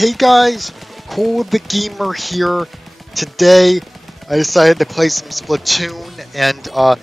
Hey guys, Cole the Gamer here. Today, I decided to play some Splatoon, and uh,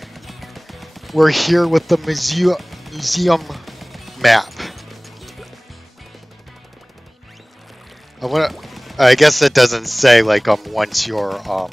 we're here with the museum museum map. I wanna. I guess it doesn't say like um once you're um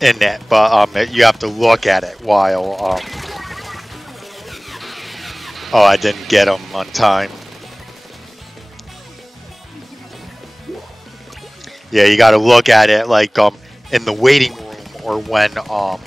in it, but um you have to look at it while um. Oh, I didn't get them on time. Yeah, you got to look at it like um in the waiting room or when um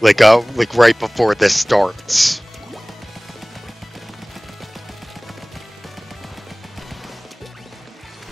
like uh like right before this starts.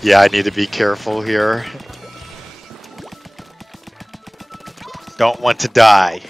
Yeah, I need to be careful here. Don't want to die.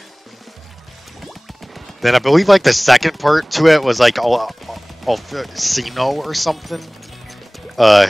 Then I believe like the second part to it was like all Alfino or something. Uh,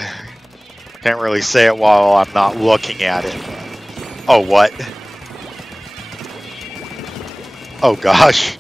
can't really say it while I'm not looking at it. Oh, what? Oh gosh.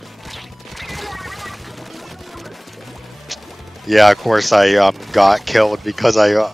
Yeah, of course I um, got killed because I uh,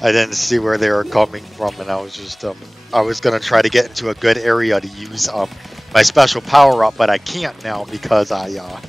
I didn't see where they were coming from, and I was just um, I was gonna try to get into a good area to use um, my special power up, but I can't now because I uh,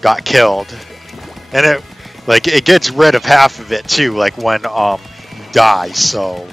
got killed, and it like it gets rid of half of it too, like when um you die. So,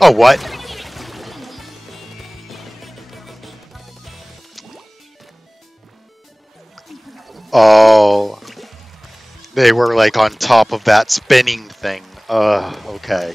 oh what? Oh. They were like on top of that spinning thing. Uh, okay.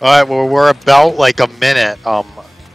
Alright, well we're about like a minute, um,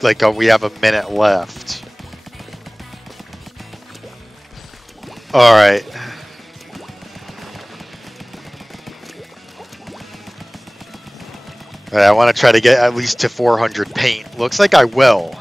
like uh, we have a minute left. Alright. Alright, I want to try to get at least to 400 paint. Looks like I will.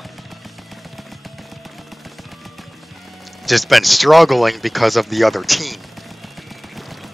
just been struggling because of the other team.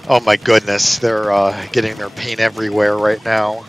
Oh my goodness, they're uh, getting their paint everywhere right now.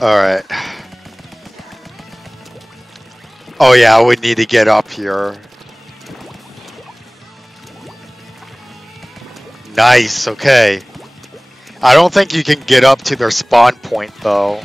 Alright. Oh yeah, I would need to get up here. Nice, okay. I don't think you can get up to their spawn point though.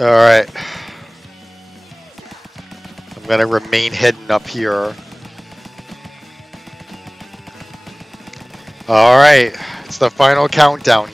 Alright. I'm gonna remain hidden up here. Alright, it's the final countdown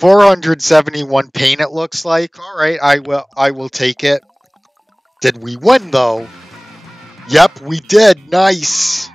471 pain it looks like. Alright, I will I will take it. Did we win though? Yep, we did. Nice.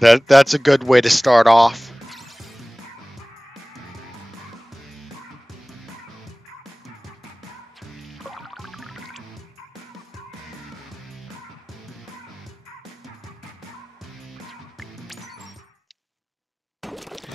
That that's a good way to start off.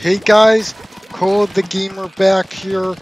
Hey guys, Cole the Gamer back here,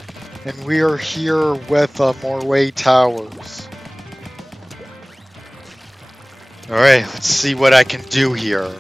and we are here with uh, Moray Towers. Alright, let's see what I can do here.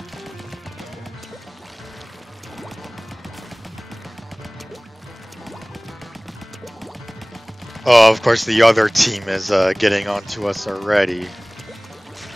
Oh, of course the other team is uh, getting onto us already.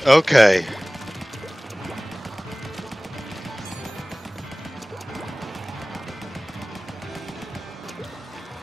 Okay.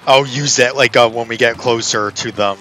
I'll use that like uh, when we get closer to them.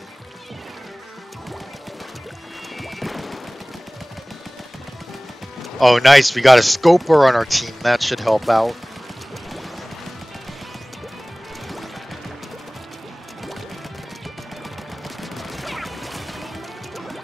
Oh, nice. We got a scoper on our team. That should help out.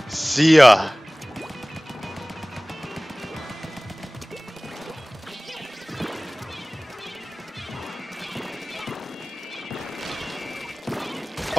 See ya.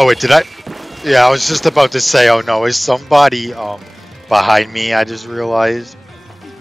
Oh wait, did I? Yeah, I was just about to say, oh no, is somebody um behind me? I just realized.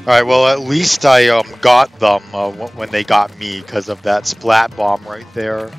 All right, well at least I um got them uh, when they got me because of that splat bomb right there.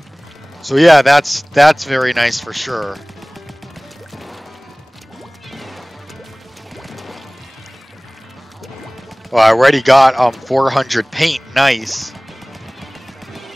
So yeah, that's that's very nice for sure. Well, I already got um 400 paint. Nice.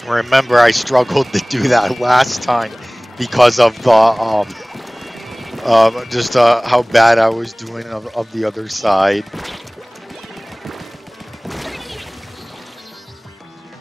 Remember, I struggled to do that last time because of the um, uh, just uh, how bad I was doing of, of the other side.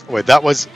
Wait, that was...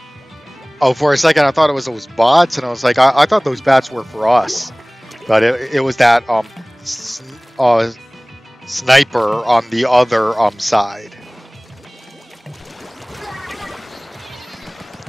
Oh, for a second I thought it was those bots, and I was like, I, I thought those bats were for us. But it, it was that um, uh, sniper on the other um side.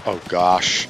Oh gosh.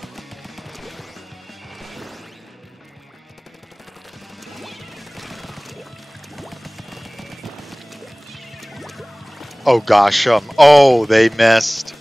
Oh gosh, um, oh, they missed.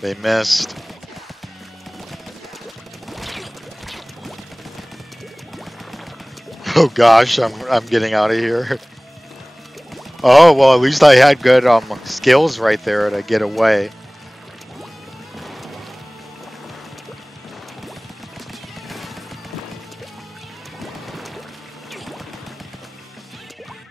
They missed. Oh gosh, I'm I'm getting out of here. Oh well, at least I had good um skills right there to get away.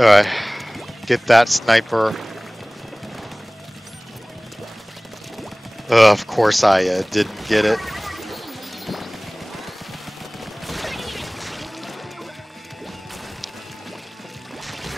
Alright, get that sniper. Uh, of course I uh, didn't get it.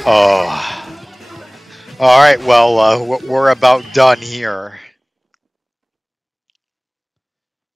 Oh. Alright, well, uh, we're about done here.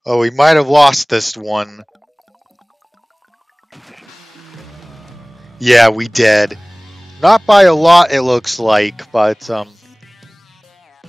Oh, we might have lost this one. Yeah, we did. Not by a lot, it looks like, but, um...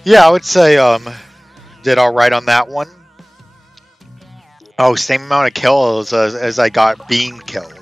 Yeah, I would say, um... Did alright on that one. Oh, same amount of kills as, as I got being killed.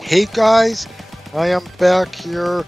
Hey guys, I am back here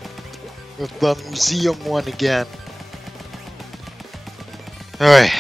with the museum one again. Alright,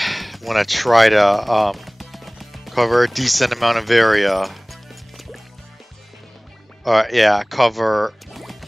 want to try to um, cover a decent amount of area. Alright, yeah, cover...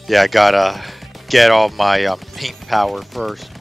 Yeah, I gotta get all my um, paint power first.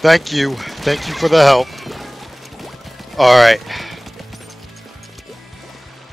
Thank you. Thank you for the help. Alright.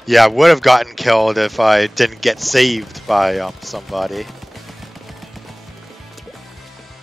Yeah, I would have gotten killed if I didn't get saved by um, somebody.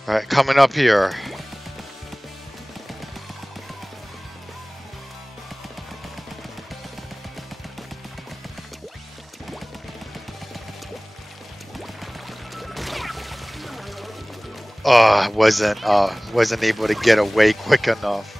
Alright, coming up here. uh, wasn't uh, wasn't able to get away quick enough,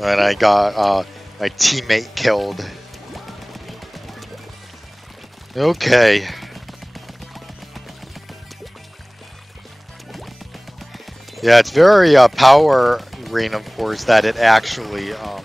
and I got uh, my teammate killed. Okay. Yeah, it's very uh, power course, that it actually um,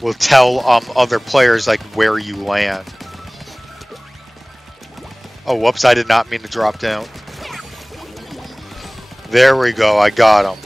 will tell um, other players like where you land. Oh, whoops, I did not mean to drop down. There we go, I got him.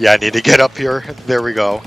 Yeah, I need to get up here. There we go.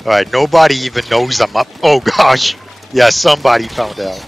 Alright, nobody even knows I'm up. Oh gosh. Yeah, somebody found out.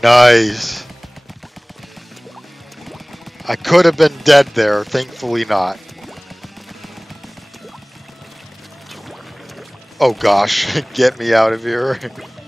Nice. I could have been dead there, thankfully not. Oh gosh, get me out of here.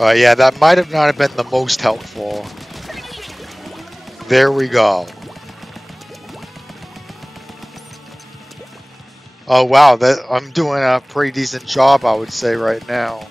Uh, yeah, that might have not have been the most helpful. There we go. Oh wow, that I'm doing a pretty decent job, I would say right now.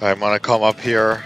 I'm gonna come up here.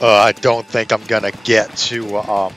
Uh, I don't think I'm gonna get to um,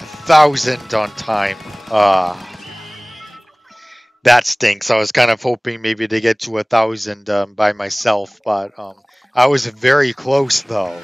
a thousand on time. Uh, that stinks. I was kind of hoping maybe to get to a thousand um, by myself, but um, I was very close though.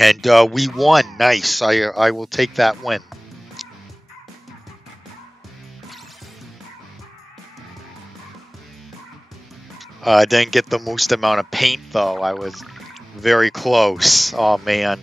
And uh, we won. Nice. I I will take that win. Uh, I didn't get the most amount of paint though. I was very close. Oh man.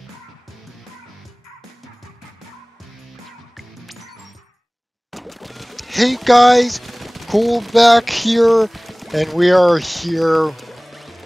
Hey guys, Cole back here, and we are here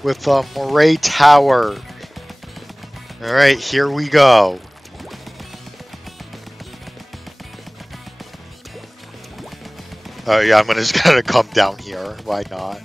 with uh, Moray Tower. Alright, here we go. Oh yeah, I'm gonna just gonna come down here. Why not?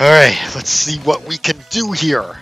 Alright, let's see what we can do here.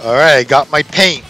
Alright, got my paint.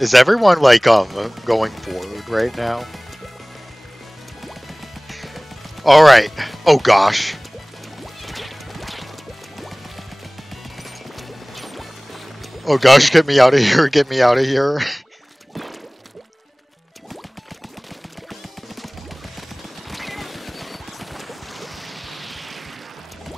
Is everyone like um going forward right now? All right. Oh gosh. Oh gosh, get me out of here, get me out of here.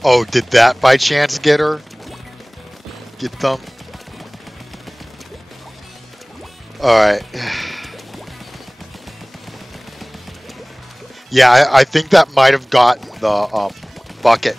Oh, did that by chance get her? Get them? Alright. Yeah, I, I, think that might have gotten the um, bucket.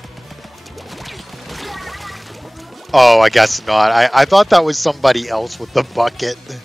Oh, I guess not. I, I thought that was somebody else with the bucket.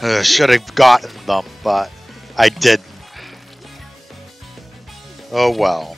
Uh, should have gotten them, but I didn't. Oh well.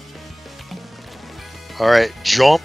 Alright, jump.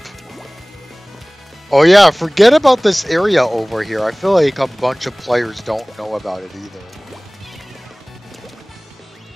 Oh yeah, forget about this area over here. I feel like a bunch of players don't know about it either.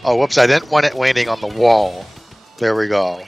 Oh, whoops, I didn't want it landing on the wall. There we go.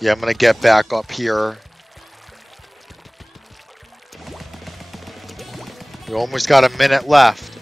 Yeah, I'm gonna get back up here. We almost got a minute left.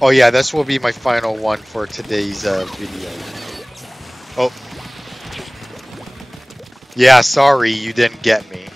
Oh yeah, this will be my final one for today's uh, video. Yeah, sorry, you didn't get me.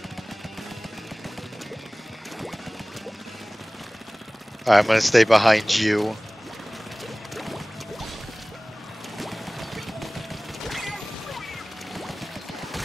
I'm gonna stay behind you.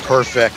Perfect.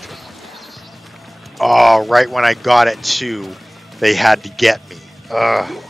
Oh, right when I got it too, they had to get me. Ugh.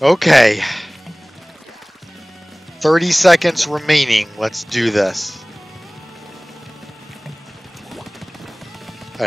Okay. 30 seconds remaining. Let's do this.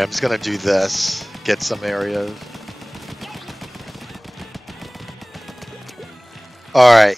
I'm just gonna do this, get some areas. Alright.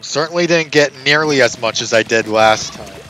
Certainly didn't get nearly as much as I did last time.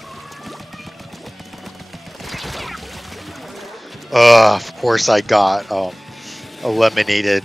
Uh, of course I got um, eliminated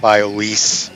by Elise.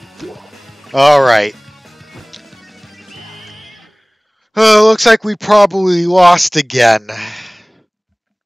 Alright. Looks like we probably lost again.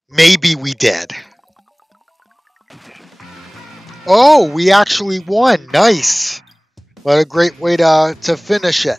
Maybe we did. Oh, we actually won. Nice. What a great way to, to finish it.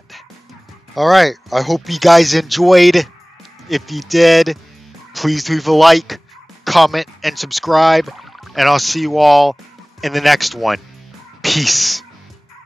Alright, I hope you guys enjoyed. If you did, please leave a like, comment, and subscribe. And I'll see you all in the next one. Peace.